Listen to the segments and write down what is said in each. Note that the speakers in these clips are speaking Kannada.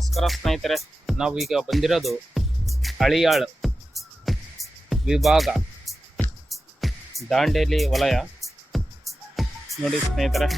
ನಮಸ್ಕಾರ ಸ್ನೇಹಿತರೆ, ನಾವು ಈಗ ಬಂದಿರೋದು ಹಳಿಯಾಳ್ ವಿಭಾಗ, ದಾಂಡೇಲಿ ವಲಯ. ನೋಡಿ ಸ್ನೇಹಿತರೆ,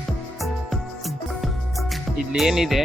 ಇಲ್ಲೇನಿದೆ,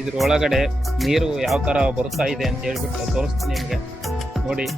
ಇದ್ರೊಳಗಡೆ ನೀರು ಯಾವ ಥರ ಬರ್ತಾ ಇದೆ ಅಂತ ಹೇಳ್ಬಿಟ್ಟು ತೋರಿಸ್ತೀನಿ ನಿಮಗೆ. ನೋಡಿ,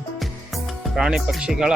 ಪ್ರಾಣಿ ಪಕ್ಷಿಗಳ,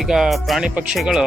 ಈಗ ಪ್ರಾಣಿ ಪಕ್ಷಿಗಳು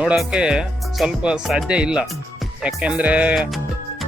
ನೋಡೋಕ್ಕೆ ಸ್ವಲ್ಪ ಸಾಧ್ಯ ಇಲ್ಲ. ಯಾಕೆಂದರೆ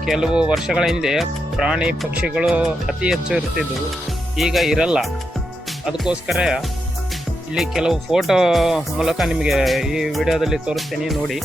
ಕೆಲವು ವರ್ಷಗಳ ಹಿಂದೆ ಪ್ರಾಣಿ ಪಕ್ಷಿಗಳು ಅತಿ ಹೆಚ್ಚು ಇರ್ತಿದ್ವು. ಈಗ ಇರಲ್ಲ. ಅದಕ್ಕೋಸ್ಕರ ಇಲ್ಲಿ ಕೆಲವು ಫೋಟೋ ಮೂಲಕ ನಿಮಗೆ ಈ ವಿಡಿಯೋದಲ್ಲಿ ತೋರಿಸ್ತೀನಿ, ನೋಡಿ.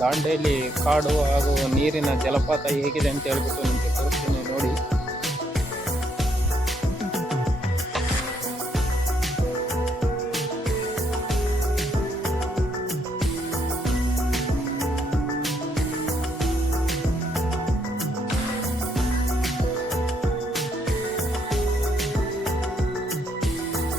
ದಾಂಡೇಲಿ ಕಾಡು ಹಾಗೂ ನೀರಿನ ಜಲಪಾತ ಹೇಗಿದೆ ಅಂತ ಹೇಳ್ಬಿಟ್ಟು ನಿಮಗೆ ತೋರಿಸ್ತೀನಿ, ನೋಡಿ.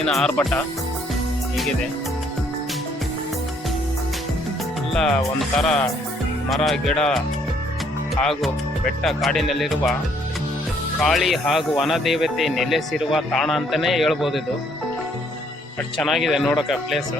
ನೀರಿನ ಆರ್ಭಟ ಹೀಗಿದೆ. ಎಲ್ಲ ಒಂಥರ ಮರ, ಗಿಡ ಹಾಗೂ ಬೆಟ್ಟ ಕಾಡಿನಲ್ಲಿರುವ ಕಾಳಿ ಹಾಗೂ ವನದೇವತೆ ನೆಲೆಸಿರುವ ತಾಣ ಅಂತಲೇ ಹೇಳ್ಬೋದು ಇದು. ಬಟ್ ಚೆನ್ನಾಗಿದೆ ನೋಡೋಕೆ ಪ್ಲೇಸ್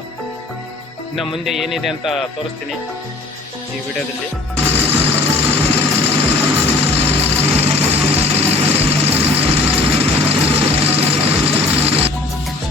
ಇನ್ನು ಮುಂದೆ ಏನಿದೆ ಅಂತ ತೋರಿಸ್ತೀನಿ ಈ ವಿಡಿಯೋದಲ್ಲಿ.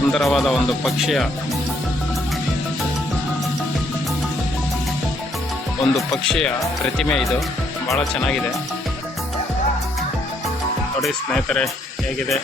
ಸುಂದರವಾದ ಒಂದು ಪಕ್ಷಿಯ ಒಂದು ಪಕ್ಷಿಯ ಪ್ರತಿಮೆ ಇದು. ಬಹಳ ಚೆನ್ನಾಗಿದೆ. ನೋಡಿ ಸ್ನೇಹಿತರೆ ಹೇಗಿದೆ?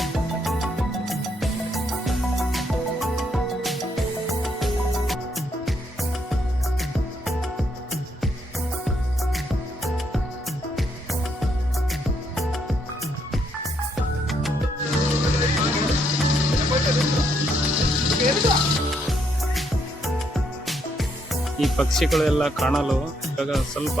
ಈ ಪಕ್ಷಿಗಳೆಲ್ಲ ಕಾಣಲು ಇವಾಗ ಸ್ವಲ್ಪ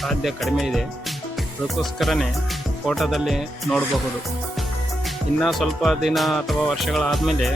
ಸಾಧ್ಯ ಕಡಿಮೆ ಇದೆ. ಅದಕ್ಕೋಸ್ಕರನೇ ಫೋಟೋದಲ್ಲಿ ನೋಡಬಹುದು. ಇನ್ನೂ ಸ್ವಲ್ಪ ದಿನ ಅಥವಾ ವರ್ಷಗಳಾದಮೇಲೆ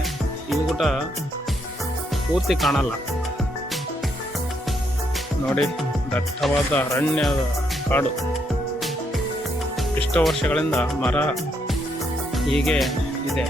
ಇವು ಕೂಡ ಪೂರ್ತಿ ಕಾಣಲ್ಲ. ನೋಡಿ, ದಟ್ಟವಾದ ಅರಣ್ಯದ ಕಾಡು. ಎಷ್ಟೋ ವರ್ಷಗಳಿಂದ ಮರ ಹೀಗೆ ಇದೆ.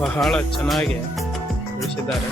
ಬಹಳ ಚೆನ್ನಾಗಿ ಬೆಳೆಸಿದ್ದಾರೆ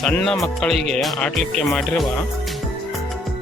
ಸಣ್ಣ ಮಕ್ಕಳಿಗೆ ಆಡಲಿಕ್ಕೆ ಮಾಡಿರುವ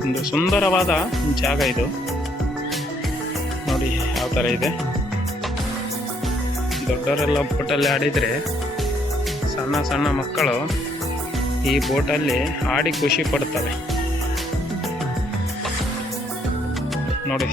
ಒಂದು ಸುಂದರವಾದ ಜಾಗ ಇದು. ನೋಡಿ ಯಾವ ಥರ ಇದೆ. ದೊಡ್ಡವರೆಲ್ಲ ಬೋಟಲ್ಲಿ ಆಡಿದರೆ ಸಣ್ಣ ಸಣ್ಣ ಮಕ್ಕಳು ಈ ಬೋಟಲ್ಲಿ ಆಡಿ ಖುಷಿ ಪಡ್ತವೆ. ನೋಡಿ.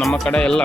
ನಮ್ಮ ಕಡೆ ಎಲ್ಲ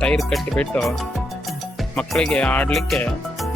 ಟೈರ್ ಕಟ್ಟಿಬಿಟ್ಟು ಮಕ್ಕಳಿಗೆ ಆಡಲಿಕ್ಕೆ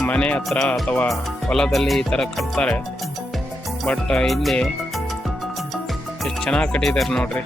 ಮನೆ ಹತ್ರ ಅಥವಾ ಹೊಲದಲ್ಲಿ ಈ ಥರ ಕಟ್ತಾರೆ. ಬಟ್ ಇಲ್ಲಿ ಎಷ್ಟು ಚೆನ್ನಾಗಿ ಕಟ್ಟಿದ್ದಾರೆ ನೋಡ್ರಿ.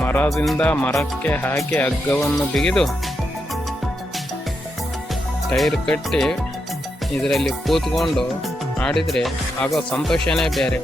ಮರದಿಂದ ಮರಕ್ಕೆ ಹಾಕಿ ಹಗ್ಗವನ್ನು ಬಿಗಿದು ಟೈರ್ ಕಟ್ಟಿ ಇದರಲ್ಲಿ ಕೂತ್ಕೊಂಡು ಆಡಿದರೆ ಆಗೋ ಸಂತೋಷನೇ ಬೇರೆ.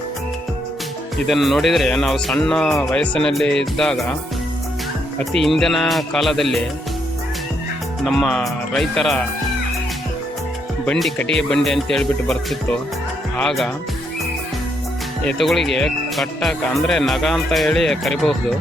ಇದನ್ನು ನೋಡಿದರೆ ನಾವು ಸಣ್ಣ ವಯಸ್ಸಿನಲ್ಲಿ ಇದ್ದಾಗ ಅತಿ ಹಿಂದಿನ ಕಾಲದಲ್ಲಿ ನಮ್ಮ ರೈತರ ಬಂಡಿ, ಕಟ್ಟಿಗೆ ಬಂಡಿ ಅಂತ ಹೇಳಿಬಿಟ್ಟು ಬರ್ತಿತ್ತು. ಆಗ ಎತ್ತುಗಳಿಗೆ ಕಟ್ಟಕ್ಕೆ ಅಂದರೆ ನಗ ಅಂತ ಹೇಳಿ ಕರಿಬಹುದು.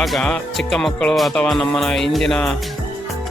ಆಗ ಚಿಕ್ಕ ಮಕ್ಕಳು ಅಥವಾ ನಮ್ಮನ ಹಿಂದಿನ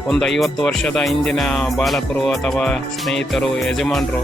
ಒಂದು ಐವತ್ತು ವರ್ಷದ ಹಿಂದಿನ ಬಾಲಕರು ಅಥವಾ ಸ್ನೇಹಿತರು, ಯಜಮಾನರು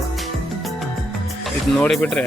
ಇದು ನೋಡಿಬಿಟ್ರೆ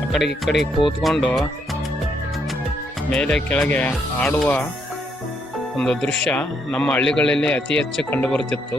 ಆ ಕಡೆಗೆ ಈ ಕಡೆಗೆ ಕೂತ್ಕೊಂಡು ಮೇಲೆ ಕೆಳಗೆ ಆಡುವ ಒಂದು ದೃಶ್ಯ ನಮ್ಮ ಹಳ್ಳಿಗಳಲ್ಲಿ ಅತಿ ಹೆಚ್ಚು ಕಂಡುಬರುತ್ತಿತ್ತು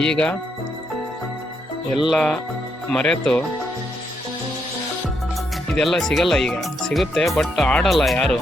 ಈಗ ಎಲ್ಲ ಮರೆತು ಇದೆಲ್ಲ ಸಿಗಲ್ಲ ಈಗ. ಸಿಗುತ್ತೆ ಬಟ್ ಆಡಲ್ಲ ಯಾರು?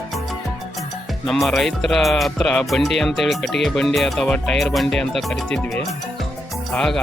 ನಮ್ಮ ರೈತರ ಹತ್ರ ಬಂಡಿ ಅಂತೇಳಿ ಕಟ್ಟಿಗೆ ಬಂಡಿ ಅಥವಾ ಟೈರ್ ಬಂಡಿ ಅಂತ ಕರಿತಿದ್ವಿ. ಆಗ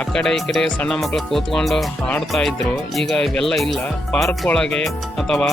ಆ ಕಡೆ ಈ ಕಡೆ ಸಣ್ಣ ಮಕ್ಕಳು ಕೂತ್ಕೊಂಡು ಆಡ್ತಾ ಇದ್ರು. ಈಗ ಇವೆಲ್ಲ ಇಲ್ಲ. ಪಾರ್ಕ್ ಒಳಗೆ ಅಥವಾ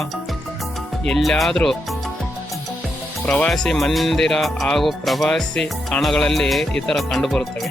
ಎಲ್ಲಿಯಾದರೂ ಪ್ರವಾಸಿ ಮಂದಿರ ಹಾಗೂ ಪ್ರವಾಸಿ ತಾಣಗಳಲ್ಲಿ ಈ ಥರ ಕಂಡುಬರುತ್ತವೆ